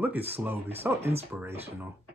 Look at Slo-Be, so inspirational.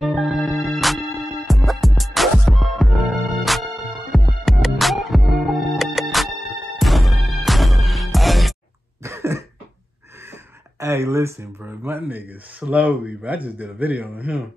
hey, listen, bro. My nigga Slo-Be, bro. I just did a video on him.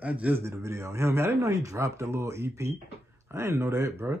I just did a video on him. I didn't know he dropped a little EP. I didn't know that, bro.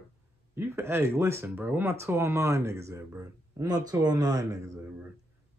You, hey, listen, bro. Where my 209 niggas at, bro? Where my 209 niggas at, bro?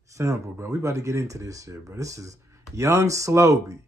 Simple, bro. We about to get into this shit, bro. This is Young Slo-Be.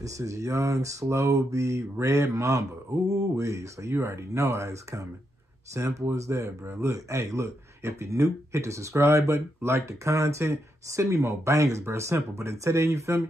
This is Young Slo-Be Red Mamba. Ooh, wee. So you already know how it's coming. Simple as that, bro. Look, hey, look. If you're new, hit the subscribe button, like the content, send me more bangers, bro. Simple. But until then, you feel me?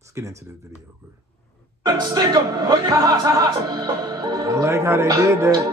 Let's get into this video, bro. I like how they did that.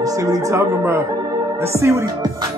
Let's see what he talking about. Let's see what he.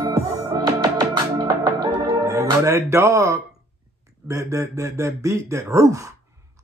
There that dog. That that that that beat that roof.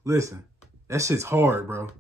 Listen, that shit's hard, bro.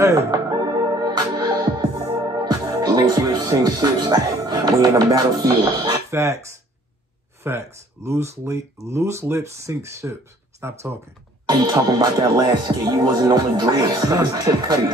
Hey. Loose lips sink ships. We in a battlefield. Facts. Facts. Loose, li loose lips sink ships. Stop talking. You talking about that last skit? You wasn't on the drill. Hmm. Suckers took Cuddy.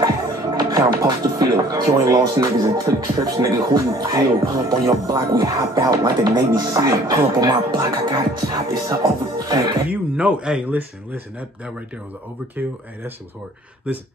Pound post the field. You ain't lost niggas and took trips, nigga. Who you killed? Pull up on your block, we hop out like the Navy SEAL. Pull up on my block, I got a chop. It's a overkill. You know, hey, listen, listen. That that right there was an overkill. Hey, that shit was hard. Listen,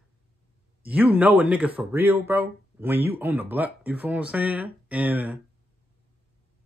you know a nigga for real, bro, when you on the block, you feel what I'm saying? And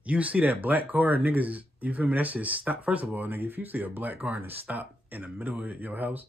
you see that black car, niggas, you feel me? That shit stop. First of all, nigga, if you see a black car and it stop in the middle of your house,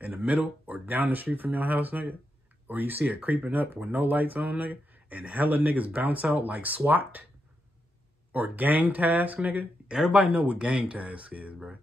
in the middle or down the street from your house, nigga, or you see it creeping up with no lights on, nigga, and hella niggas bounce out like SWAT or gang task, nigga. Everybody know what gang task is, bro.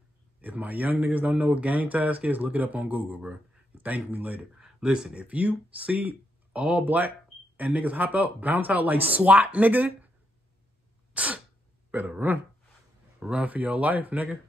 If my young niggas don't know what gang task is, look it up on Google, bro. Thank me later. Listen, if you see all black and niggas hop out, bounce out like SWAT, nigga, better run. Run for your life, nigga.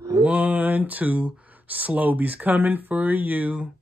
One, two, Slo-Be's coming for you.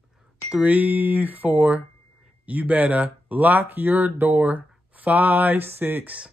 Three, four, you better lock your door. Five, six,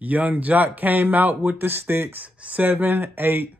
Young Joc came out with the sticks. Seven, eight,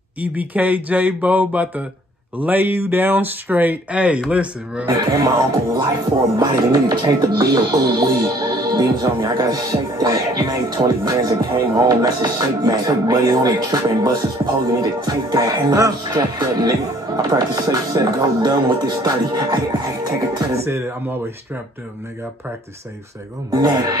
EBK Jaaybo about to lay you down straight. Hey, listen, bro. And my uncle life for a body, they need to the bill. Ooh, wee. Beans on me, I gotta shake that. Made 20 bands and came home, that's a shake man. Took buddy on a trip and bust his pole, you need to take that. And I'm strapped up, nigga. I practice safe set, go dumb with this study. I, I take it to the said it, I'm always strapped up, nigga. I practice safe sex. Oh my Neck,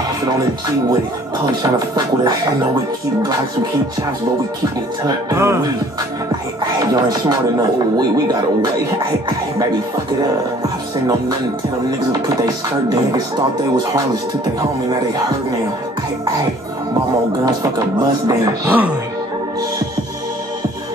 off it on the G with it. Police trying to fuck with us. I know we keep blocks, we keep chops, but we keep it tucked. Uh. We, I, I, y'all ain't smart enough. Ooh, we, we gotta wait. I, I, baby, fuck it up. I've seen no nothing, tell them niggas put they skirt down. Niggas thought they was harmless, took they homie, now they hurt now. I, I, bought more guns, fuck a bus down.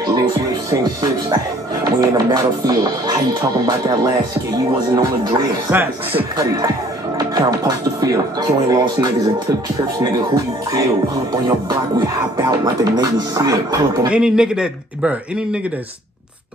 Loose lips sink ships. We in a battlefield. How you talking about that last skit? You wasn't on the drill. Sick Cuddy. Pound post the field. You ain't lost niggas and took trips, nigga. Who you killed? Pull up on your block, we hop out like the Navy SEAL. Pull up on any nigga that, bro. Any nigga that's,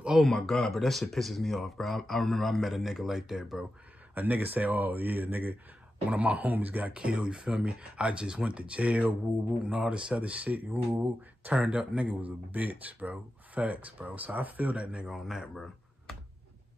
oh my god, bro. That shit pisses me off, bro. I, I remember I met a nigga like that, bro. A nigga say, oh yeah, nigga one of my homies got killed, you feel me? I just went to jail, woo woo, and all this other shit, woo woo. Turned up, nigga was a bitch, bro. Facts, bro. So I feel that nigga on that, bro.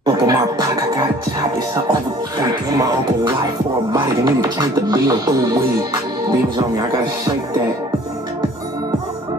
Up on my back, I got chop, it's a overkill. In my uncle life for a body, they need to change the bill. Ooh, wee. Beams on me, I gotta shake that.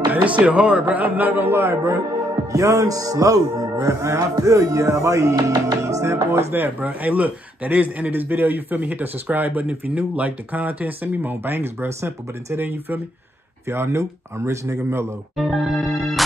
Hey, this shit hard, bro. I'm not gonna lie, bro. Young Slo-Be, bro. I feel ya, boy. Simple as that, bro. Hey, look, that is the end of this video. You feel me? Hit the subscribe button if you're new. Like the content. Send me more bangers, bro. Simple. But until then, you feel me? If y'all new, I'm Rich Nigga Melo.